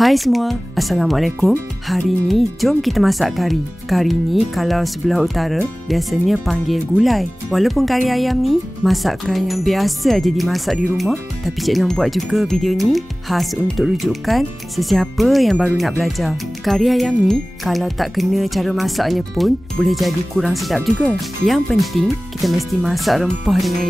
Hai semua, Assalamualaikum. Hari ni jom kita masak kari. Kari ni kalau sebelah utara biasanya panggil gulai. Walaupun kari ayam ni masakan yang biasa aja dimasak di rumah, tapi Cik Nom buat juga video ni khas untuk rujukan sesiapa yang baru nak belajar. Kari ayam ni kalau tak kena cara masaknya pun boleh jadi kurang sedap juga. Yang penting kita mesti masak rempah dengan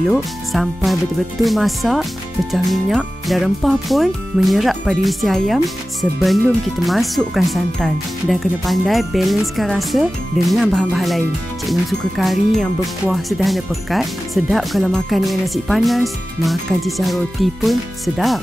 elok sampai betul-betul masak, pecah minyak dan rempah pun menyerap pada isi ayam sebelum kita masukkan santan. Dan kena pandai balancekan rasa dengan bahan-bahan lain. Cik Nam suka kari yang berkuah sederhana pekat, sedap kalau makan dengan nasi panas, makan cicah roti pun sedap.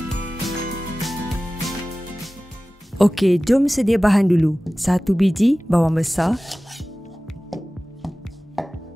Okey, jom sedia bahan dulu. Satu biji bawang besar.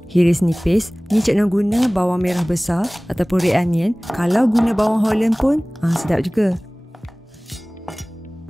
Hiris nipis. Ni cik nak guna bawang merah besar ataupun red onion. Kalau guna bawang holland pun, ah, sedap juga.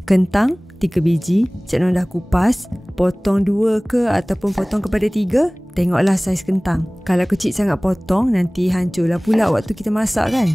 Kentang, tiga biji. Cik nak dah kupas. Potong dua ke ataupun potong kepada tiga. Tengoklah saiz kentang. Kalau kecil sangat potong, nanti hancurlah pula waktu kita masak kan.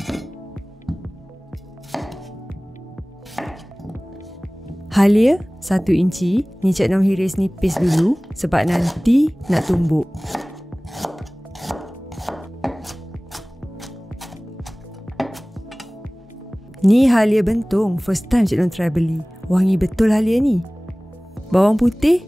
Halia satu inci. Ni Cik Nam hiris nipis dulu sebab nanti nak tumbuk. Ni halia bentung. First time Cik Nam try beli. Wangi betul halia ni. Bawang putih.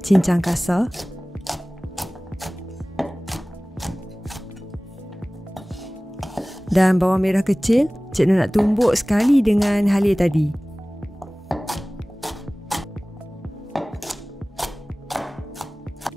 Cincang kasar. Dan bawang merah kecil Cik Nur nak tumbuk sekali dengan halia tadi.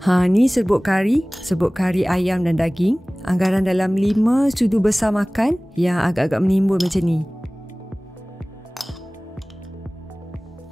Ha ni serbuk kari, serbuk kari ayam dan daging. Anggaran dalam 5 sudu besar makan yang agak-agak menimbul macam ni.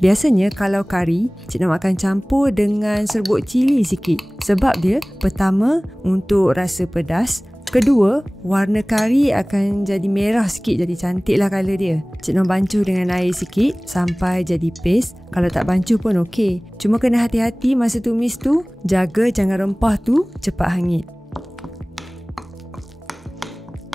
Biasanya kalau kari, Cik Nam akan campur dengan serbuk cili sikit. Sebab dia, pertama untuk rasa pedas, Kedua, warna kari akan jadi merah sikit jadi cantiklah color dia. Cik Nom bancuh dengan air sikit sampai jadi paste. Kalau tak bancuh pun okey. Cuma kena hati-hati masa tumis tu, jaga jangan rempah tu cepat hangit.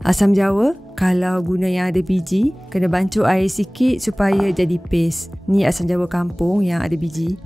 Asam jawa, kalau guna yang ada biji, kena bancuh air sikit supaya jadi paste. Ni asam jawa kampung yang ada biji.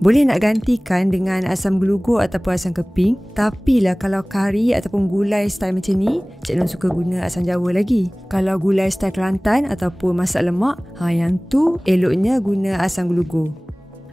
Boleh nak gantikan dengan asam gelugur ataupun asam keping. Tapi lah kalau kari ataupun gulai style macam ni, Cik Nom suka guna asam jawa lagi. Kalau gulai style Kelantan ataupun masak lemak, ha yang tu eloknya guna asam gelugur.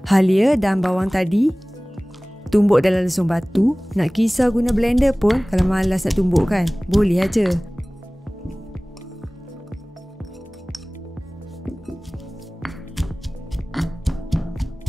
Halia dan bawang tadi tumbuk dalam lesung batu. Nak kisah guna blender pun kalau malas nak tumbuk kan, boleh aja.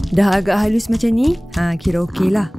Dah agak halus macam ni, ha, kira okey lah.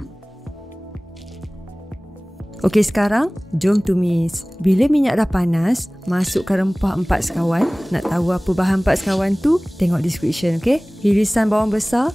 Okey sekarang, jom tumis. Bila minyak dah panas, masukkan rempah empat sekawan. Nak tahu apa bahan empat sekawan tu, tengok description, okey? Hirisan bawang besar.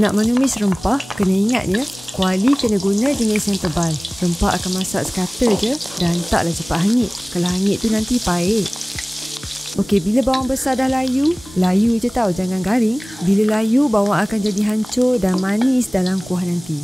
Nak menumis rempah, kena ingat ya, kuali kena guna jenis yang tebal. Rempah akan masak sekata je dan taklah cepat hangit. Kalau hangit tu nanti pahit. Okey, bila bawang besar dah layu, layu je tau, jangan garing. Bila layu, bawang akan jadi hancur dan manis dalam kuah nanti.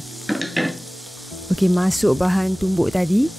Okey, masuk bahan tumbuk tadi.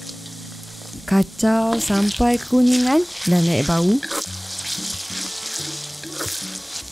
Kacau sampai kekuningan dan naik bau.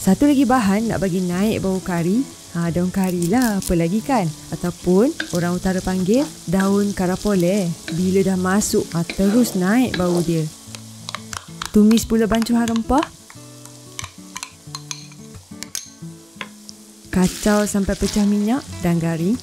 Satu lagi bahan nak bagi naik bau kari. Ha, daun kari lah, apa lagi kan? Ataupun orang utara panggil daun karapole. Bila dah masuk, ha, terus naik bau dia. Tumis pula bancuhan rempah. Kacau sampai pecah minyak dan garing.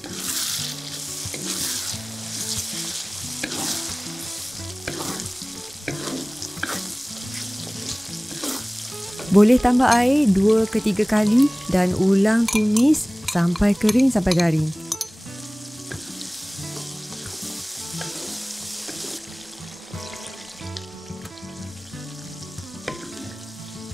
Boleh tambah air 2 ke 3 kali dan ulang tumis sampai kering sampai garing.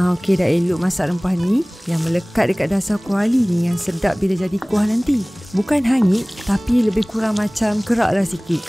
Ha, Okey dah elok masak rempah ni yang melekat dekat dasar kuali ni yang sedap bila jadi kuah nanti. Bukan hangit tapi lebih kurang macam kerak lah sikit.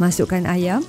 Masukkan ayam.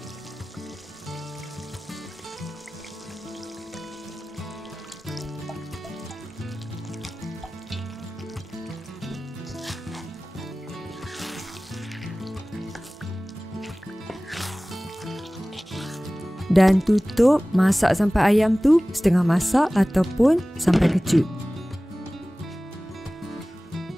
Dan tutup masak sampai ayam tu setengah masak ataupun sampai kecut.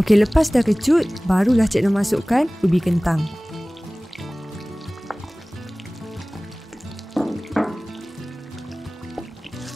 Okey, lepas dah kecut, barulah Cik Noh masukkan ubi kentang.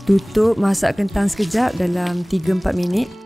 Tutup masak kentang sekejap dalam 3-4 minit.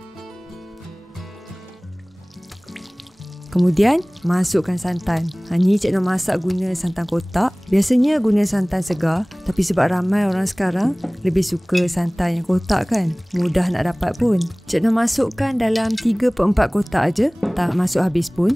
Kemudian, masukkan santan. Ha, ni Cik Noh masak guna santan kotak. Biasanya guna santan segar. Tapi sebab ramai orang sekarang lebih suka santan yang kotak kan. Mudah nak dapat pun. Cik Noh masukkan dalam 3 per 4 kotak aja. Tak masuk habis pun.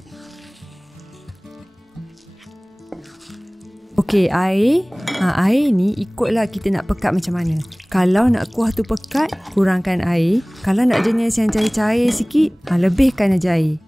Okey, air. Ha, air ni ikutlah kita nak pekat macam mana. Kalau nak kuah tu pekat, kurangkan air. Kalau nak jenis yang cair-cair sikit, ha, lebihkan aja air.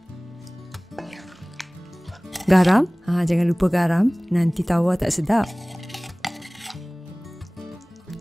Garam, ha, jangan lupa garam, nanti tawa tak sedap.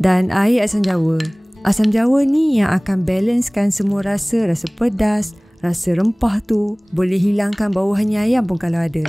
Dan air asam jawa. Asam jawa ni yang akan balancekan semua rasa, rasa pedas, rasa rempah tu. Boleh hilangkan bau hanya ayam pun kalau ada.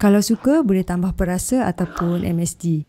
Kalau suka, boleh tambah perasa ataupun MSG.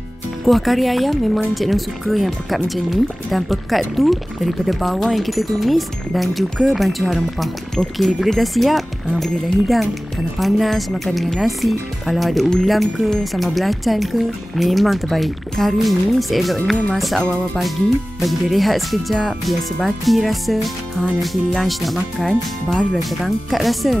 Kuah kari ayam memang Cik Nong suka yang pekat macam ni dan pekat tu daripada bawang yang kita tumis dan juga bancuhan rempah. Okey, bila dah siap, ha, boleh dah hidang. Kalau panas, makan dengan nasi. Kalau ada ulam ke, sama belacan ke, memang terbaik. Kari ni seeloknya masak awal-awal pagi, bagi dia rehat sekejap, biar sebati rasa. Ha, nanti lunch nak makan, barulah terangkat rasa.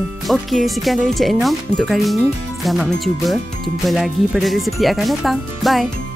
Okey, sekian dari Cik Enom untuk kali ini. Selamat mencuba. Jumpa lagi pada resepi akan datang. Bye!